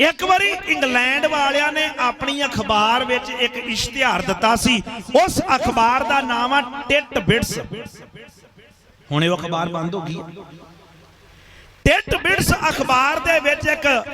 ਇੱਕ ਵਾਰੀ ਇੰਗਲੈਂਡ ਵਾਲਿਆਂ ਨੇ ਆਪਣੀ ਅਖਬਾਰ ਵਿੱਚ ਇੱਕ ਇਸ਼ਤਿਹਾਰ ਦਿੱਤਾ ਸੀ। ਉਸ ਅਖਬਾਰ ਦਾ ਨਾਮ ਆ ਟਿੱਟ ਬਿਟਸ। ਹੁਣ ਇਹ ਅਖਬਾਰ ਬੰਦ ਹੋ ਗਈ ਹੈ। ਬਿਟਸ ਅਖਬਾਰ ਦੇ ਵਿੱਚ ਇੱਕ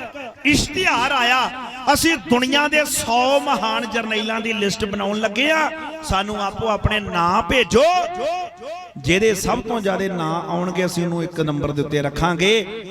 ਇਸ਼ਤਿਹਾਰ ਆਇਆ। ਅਸੀਂ ਦੁਨੀਆ ਦੇ 100 ਮਹਾਨ ਜਰਨੈਲਾਂ ਦੀ ਲਿਸਟ ਬਣਾਉਣ ਲੱਗੇ ਆ। ਸਾਨੂੰ ਆਪੋ ਆਪਣੇ ਨਾਂ ਭੇਜੋ। ਜਿਹਦੇ ਸਭ ਤੋਂ ਜ਼ਿਆਦਾ ਨਾਂ ਆਉਣਗੇ, ਅਸੀਂ ਉਹਨੂੰ ਇੱਕ ਨੰਬਰ ਦੇ ਉੱਤੇ ਰੱਖਾਂਗੇ।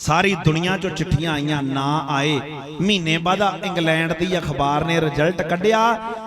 ਸਾਰੀ ਦੁਨੀਆ ਚੋਂ ਚਿੱਠੀਆਂ ਆਈਆਂ, ਨਾ ਆਏ। ਮਹੀਨੇ ਬਾਅਦ ਇੰਗਲੈਂਡ ਦੀ ਅਖਬਾਰ ਨੇ ਰਿਜ਼ਲਟ ਕੱਢਿਆ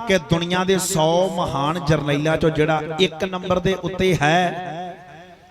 ਕਿ ਦੁਨੀਆ ਦੇ 100 ਮਹਾਨ ਜਰਨੈਲਾਂ ਚੋਂ ਜਿਹੜਾ ਇੱਕ ਨੰਬਰ ਦੇ ਉੱਤੇ ਹੈ,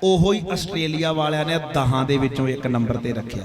ਉਹੋ ਹੀ ਆਸਟ੍ਰੇਲੀਆ ਵਾਲਿਆਂ ਨੇ ਦਹਾਂ ਦੇ ਵਿੱਚੋਂ ਇੱਕ ਨੰਬਰ ਤੇ ਰੱਖਿਆ।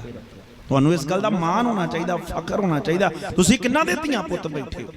ਤੁਹਾਨੂੰ ਇਸ ਗੱਲ ਦਾ ਮਾਣ ਹੋਣਾ ਚਾਹੀਦਾ, ਫਖਰ ਹੋਣਾ ਚਾਹੀਦਾ। ਤੁਸੀਂ ਕਿੰਨਾ ਦੇ ਧੀਆਂ ਪੁੱਤ ਬੈਠੇ ਹੋ?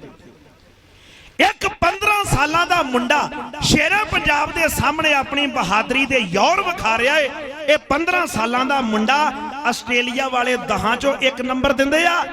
ਇੱਕ 15 ਸਾਲਾਂ ਦਾ ਮੁੰਡਾ ਸ਼ੇਰੇ ਪੰਜਾਬ ਦੇ ਸਾਹਮਣੇ ਆਪਣੀ ਬਹਾਦਰੀ ਦੇ ਯੌਰ ਵਿਖਾ ਰਿਹਾ ਏ। ਇਹ 15 ਸਾਲਾਂ ਦਾ ਮੁੰਡਾ ਆਸਟ੍ਰੇਲੀਆ ਵਾਲੇ ਦਹਾਂ ਚੋਂ ਇੱਕ ਨੰਬਰ ਦਿੰਦੇ ਆ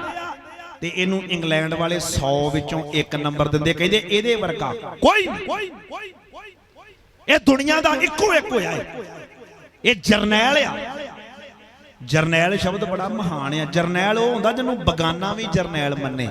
ਤੇ ਇਹਨੂੰ ਇੰਗਲੈਂਡ ਵਾਲੇ 100 ਵਿੱਚੋਂ ਇੱਕ ਨੰਬਰ ਦਿੰਦੇ, ਕਹਿੰਦੇ ਇਹਦੇ ਵਰਗਾ ਕੋਈ ਨਹੀਂ। ਇਹ ਦੁਨੀਆ ਦਾ ਇੱਕੋ ਇੱਕ ਹੋਇਆ ਏ। ਇਹ ਜਰਨੈਲ ਆ। ਜਰਨੈਲ ਸ਼ਬਦ ਬੜਾ ਮਹਾਨ ਆ। ਜਰਨੈਲ ਉਹ ਹੁੰਦਾ ਜਿਹਨੂੰ ਬਗਾਨਾ ਵੀ ਜਰਨੈਲ ਮੰਨੇ।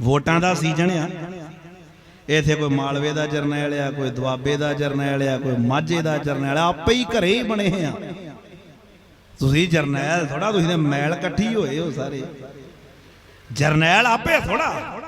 ਵੋਟਾਂ ਦਾ ਸੀਜ਼ਨ ਆ। ਇੱਥੇ ਕੋਈ ਮਾਲਵੇ ਦਾ ਜਰਨੈਲ ਆ, ਕੋਈ ਦੁਆਬੇ ਦਾ ਜਰਨੈਲ ਆ, ਕੋਈ ਮਾਝੇ ਦਾ ਜਰਨੈਲ ਆਪੇ ਹੀ ਘਰੇ ਹੀ ਬਣੇ ਆ। ਤੁਸੀਂ ਜਰਨੈਲ ਥੋੜਾ ਤੁਸੀਂ ਤੇ ਮੈਲ ਇਕੱਠੀ ਹੋਏ ਹੋ ਸਾਰੇ। ਜਰਨੈਲ ਆਪੇ ਥੋੜਾ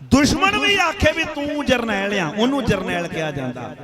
ਦੁਸ਼ਮਣ ਵੀ ਆਖੇ ਵੀ ਤੂੰ ਜਰਨੈਲ ਆ, ਉਹਨੂੰ ਜਰਨੈਲ ਕਿਹਾ ਜਾਂਦਾ।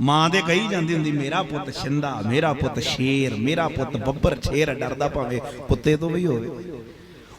ਮਾਂ ਦੇ ਕਹੀ ਜਾਂਦੀ ਹੁੰਦੀ, ਮੇਰਾ ਪੁੱਤ ਛਿੰਦਾ ਮੇਰਾ ਪੁੱਤ ਸ਼ੇਰ, ਮੇਰਾ ਪੁੱਤ ਬੱਬਰ ਸ਼ੇਰ ਡਰਦਾ ਭਾਵੇਂ ਕੁੱਤੇ ਤੋਂ ਵੀ ਹੋਵੇ।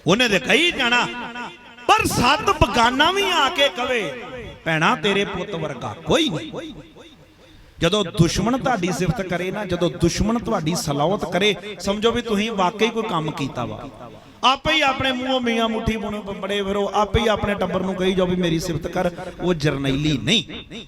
ਉਹਨੇ ਤੇ ਕਹੀ ਜਾਣਾ, ਪਰ ਸੱਤ ਬਗਾਨਾ ਵੀ ਆ ਕੇ ਕਵੇ, ਭੈਣਾ ਤੇਰੇ ਪੁੱਤ ਵਰਗਾ ਕੋਈ ਨਹੀਂ। ਜਦੋਂ ਦੁਸ਼ਮਣ ਤੁਹਾਡੀ ਸਿਫਤ ਕਰੇ ਨਾ, ਜਦੋਂ ਦੁਸ਼ਮਣ ਤੁਹਾਡੀ ਸਲਾਵਤ ਕਰੇ, ਸਮਝੋ ਵੀ ਤੁਸੀਂ ਵਾਕਈ ਕੋਈ ਕੰਮ ਕੀਤਾ ਵਾ। ਆਪੇ ਹੀ ਆਪਣੇ ਮੂੰਹੋਂ ਮੀਆਂ ਮੁੱਠੀ ਬੁਣੇ ਬੜੇ ਫਿਰੋ, ਆਪੇ ਹੀ ਆਪਣੇ ਟੱਬਰ ਨੂੰ ਕਹੀ ਜਾਓ ਵੀ ਮੇਰੀ ਸਿਫਤ ਕਰ, ਉਹ ਜਰਨੈਲੀ ਨਹੀਂ।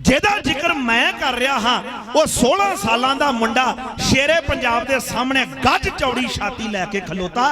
ਜਿਹਦਾ ਜ਼ਿਕਰ ਮੈਂ ਕਰ ਰਿਹਾ ਹਾਂ, ਉਹ 16 ਸਾਲਾਂ ਦਾ ਮੁੰਡਾ ਸ਼ੇਰੇ ਪੰਜਾਬ ਦੇ ਸਾਹਮਣੇ ਗੱਜ ਚੌੜੀ ਛਾਤੀ ਲੈ ਕੇ ਖਲੋਤਾ।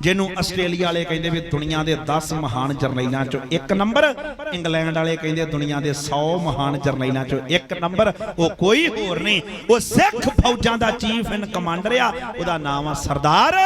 ਜਿਹਨੂੰ ਆਸਟ੍ਰੇਲੀਆ ਵਾਲੇ ਕਹਿੰਦੇ ਵੀ ਦੁਨੀਆ ਦੇ 10 ਮਹਾਨ ਜਰਨੈਲਾਂ ਚੋਂ ਇੱਕ ਨੰਬਰ, ਇੰਗਲੈਂਡ ਵਾਲੇ ਕਹਿੰਦੇ ਦੁਨੀਆ ਦੇ 100 ਮਹਾਨ ਜਰਨੈਲਾਂ ਚੋਂ ਇੱਕ ਨੰਬਰ, ਉਹ ਕੋਈ ਹੋਰ ਨਹੀਂ। ਉਹ ਸਿੱਖ ਫੌਜਾਂ ਦਾ ਚੀਫ ਇਨ ਕਮਾਂਡਰ ਆ, ਉਹਦਾ ਨਾਮ ਆ ਸਰਦਾਰ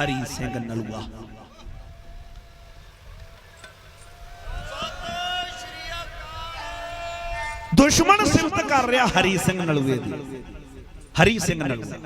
ਹਰੀ ਸਿੰਘ ਨਲੂਆ। ਦੁਸ਼ਮਣ ਸਿਫਤ ਕਰ ਰਿਹਾ ਹਰੀ ਸਿੰਘ ਨਲੂਏ ਦੀ। ਹਰੀ ਸਿੰਘ ਨਲੂਆ।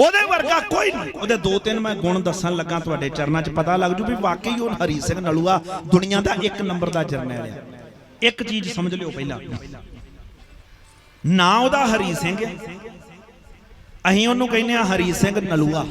ਉਹਦੇ ਵਰਗਾ ਕੋਈ ਨਹੀਂ। ਉਹਦੇ ਦੋ ਤਿੰਨ ਮੈਂ ਗੁਣ ਦੱਸਣ ਲੱਗਾ ਤੁਹਾਡੇ ਚਰਨਾਂ 'ਚ ਪਤਾ ਲੱਗ ਜੂ ਵੀ ਵਾਕਈ ਉਹ ਹਰੀ ਸਿੰਘ ਨਲੂਆ ਦੁਨੀਆ ਦਾ ਇੱਕ ਨੰਬਰ ਦਾ ਜਰਨੈਲ ਆ। ਇੱਕ ਚੀਜ਼ ਸਮਝ ਲਿਓ ਪਹਿਲਾਂ। ਨਾ ਉਹਦਾ ਹਰੀ ਸਿੰਘ ਹੈ। ਅਸੀਂ ਉਹਨੂੰ ਕਹਿੰਦੇ ਆ ਹਰੀ ਸਿੰਘ ਨਲੂਆ।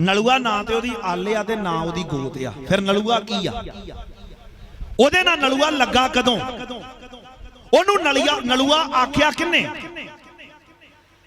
ਨਲੂਆ ਨਾਂ ਤੇ ਉਹਦੀ ਆਲੇ ਆ ਤੇ ਨਾਂ ਉਹਦੀ ਗੋਤ ਆ। ਫਿਰ ਨਲੂਆ ਕੀ ਆ? ਉਹਦੇ ਨਾਲ ਨਲੂਆ ਲੱਗਾ ਕਦੋਂ? ਉਹਨੂੰ ਨਲਿਆ ਨਲੂਆ ਆਖਿਆ ਕਿੰਨੇ?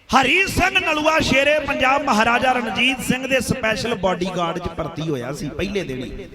ਹਰੀ ਸਿੰਘ ਨਲੂਆ ਸ਼ੇਰੇ ਪੰਜਾਬ ਮਹਾਰਾਜਾ ਰਣਜੀਤ ਸਿੰਘ ਦੇ ਸਪੈਸ਼ਲ ਬਾਡੀਗਾਰਡ 'ਚ ਭਰਤੀ ਹੋਇਆ ਸੀ ਪਹਿਲੇ ਦਿਨ ਹੀ।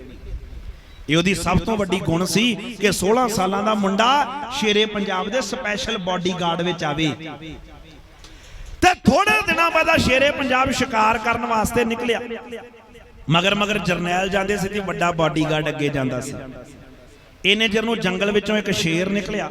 ਇਹ ਉਹਦੀ ਸਭ ਤੋਂ ਵੱਡੀ ਗੁਣ ਸੀ ਕਿ 16 ਸਾਲਾਂ ਦਾ ਮੁੰਡਾ ਸ਼ੇਰੇ ਪੰਜਾਬ ਦੇ ਸਪੈਸ਼ਲ ਬਾਡੀਗਾਰਡ ਵਿੱਚ ਆਵੇ। ਤੇ ਥੋੜੇ ਦਿਨਾਂ ਬਾਅਦ ਸ਼ੇਰੇ ਪੰਜਾਬ ਸ਼ਿਕਾਰ ਕਰਨ ਵਾਸਤੇ ਨਿਕਲਿਆ। ਮਗਰ ਮਗਰ ਜਰਨੈਲ ਜਾਂਦੇ ਸੀ ਤੇ ਵੱਡਾ ਬਾਡੀਗਾਰਡ ਅੱਗੇ ਜਾਂਦਾ ਸੀ। ਇਹਨੇ ਜਰ ਨੂੰ ਜੰਗਲ ਵਿੱਚੋਂ ਇੱਕ ਸ਼ੇਰ ਨਿਕਲਿਆ।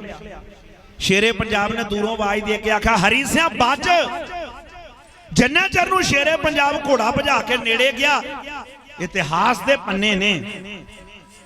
ਸ਼ੇਰੇ ਪੰਜਾਬ ਨੇ ਦੂਰੋਂ ਆਵਾਜ਼ ਦੇ ਕੇ ਆਖਿਆ, ਹਰੀ ਸਿਆ, ਬੱਜ। ਜਿੰਨਾ ਚਿਰ ਨੂੰ ਸ਼ੇਰੇ ਪੰਜਾਬ ਘੋੜਾ ਭਜਾ ਕੇ ਨੇੜੇ ਗਿਆ, ਇਤਿਹਾਸ ਦੇ ਪੰਨੇ ਨੇ।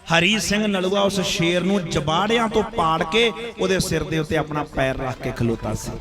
ਹਰੀ ਸਿੰਘ ਨਲੂਆ ਉਸ ਸ਼ੇਰ ਨੂੰ ਜਬਾੜਿਆਂ ਤੋਂ ਪਾੜ ਕੇ ਉਹਦੇ ਸਿਰ ਦੇ ਉੱਤੇ ਆਪਣਾ ਪੈਰ ਰੱਖ ਕੇ ਖਲੋਤਾ ਸੀ।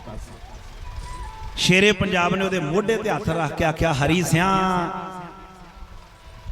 ਸ਼ੇਰੇ ਪੰਜਾਬ ਨੇ ਉਹਦੇ ਮੋਢੇ ਤੇ ਹੱਥ ਰੱਖ ਕੇ ਆਖਿਆ, ਹਰੀ ਸਿਆ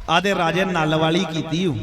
ਆਦੇ ਰਾਜੇ ਨਲ ਵਾਲੀ ਕੀਤੀ ਹੂੰ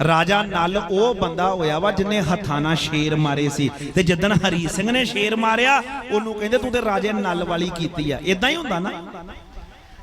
ਰਾਜਾ ਨਲ ਉਹ ਬੰਦਾ ਹੋਇਆ ਵਾ ਜਿਨੇ ਹੱਥਾਂ ਨਾਲ ਸ਼ੇਰ ਮਾਰੇ ਸੀ। ਤੇ ਜਿੱਦਣ ਹਰੀ ਸਿੰਘ ਨੇ ਸ਼ੇਰ ਮਾਰਿਆ, ਉਹਨੂੰ ਕਹਿੰਦੇ ਤੂੰ ਤੇ ਰਾਜੇ ਨਲ ਵਾਲੀ ਕੀਤੀ ਆ। ਇਦਾਂ ਹੀ ਹੁੰਦਾ ਨਾ?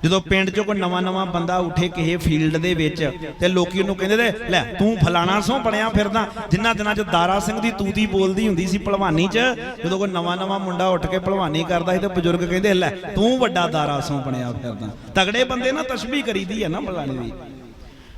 ਜਦੋਂ ਪਿੰਡ 'ਚੋਂ ਕੋਈ ਨਵਾਂ ਨਵਾਂ ਬੰਦਾ ਉੱਠੇ ਕਿਸੇ ਫੀਲਡ ਦੇ ਵਿੱਚ ਤੇ ਲੋਕੀ ਉਹਨੂੰ ਕਹਿੰਦੇ ਤੇ, ਲੈ ਤੂੰ ਫਲਾਣਾ ਸੋ ਬਣਿਆ ਫਿਰਦਾ। ਜਿੰਨਾ ਦਿਨਾਂ 'ਚ ਦਾਰਾ ਸਿੰਘ ਦੀ ਤੂਤੀ ਬੋਲਦੀ ਹੁੰਦੀ ਸੀ ਭਲਵਾਨੀ 'ਚ, ਜਦੋਂ ਕੋਈ ਨਵਾਂ ਨਵਾਂ ਮੁੰਡਾ ਉੱਠ ਕੇ ਭਲਵਾਨੀ ਕਰਦਾ ਸੀ ਤੇ ਬਜ਼ੁਰਗ ਕਹਿੰਦੇ, ਲੈ ਤੂੰ ਵੱਡਾ ਦਾਰਾ ਸੋ ਬਣਿਆ ਫਿਰਦਾ। ਤਗੜੇ ਬੰਦੇ ਨਾ ਤਸ਼ਬੀਹ ਕਰੀਦੀ ਹੈ ਨਾ ਭਲਵਾਨੀ ਦੀ।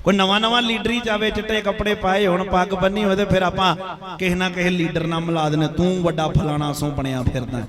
ਕੋਈ ਨਵਾਂ ਨਵਾਂ ਲੀਡਰ ਹੀ ਜਾਵੇ, ਚਿੱਟੇ ਕੱਪੜੇ ਪਾਏ ਹੁਣ, ਪੱਗ ਬੰਨੀ ਹੋਵੇ ਤੇ ਫਿਰ ਆਪਾਂ ਕਿਸੇ ਨਾ ਕਿਸੇ ਲੀਡਰ ਨਾਲ ਮਿਲਾ ਦੇਣੇ ਤੂੰ ਵੱਡਾ ਫਲਾਣਾ ਸੋ ਬਣਿਆ ਫਿਰਦਾ।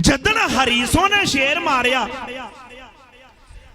ਜਦਨ ਹਰੀਸੋ ਨੇ ਸ਼ੇਰ ਮਾਰਿਆ,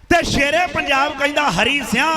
ਤੇ ਸ਼ੇਰੇ ਪੰਜਾਬ ਕਹਿੰਦਾ, ਹਰੀ ਸਿਆ,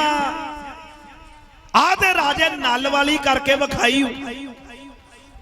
ਆ ਤੇ ਰਾਜੇ ਨਲ ਵਾਲੀ ਕਰਕੇ ਵਿਖਾਈ।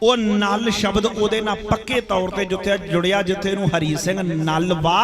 ਉਹ ਨਲ ਸ਼ਬਦ ਉਹਦੇ ਨਾਲ ਪੱਕੇ ਤੌਰ ਤੇ ਜਿੱਥੇ ਜੁੜਿਆ ਜਿੱਥੇ ਨੂੰ ਹਰੀ ਸਿੰਘ ਨਲ ਵਾ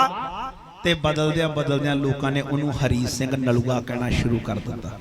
ਤੇ ਬਦਲਦਿਆਂ ਬਦਲਦਿਆਂ ਲੋਕਾਂ ਨੇ ਉਹਨੂੰ ਹਰੀ ਸਿੰਘ ਨਲੂਆ ਕਹਿਣਾ ਸ਼ੁਰੂ ਕਰ ਦਿੱਤਾ।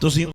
ਤੁਸੀਂ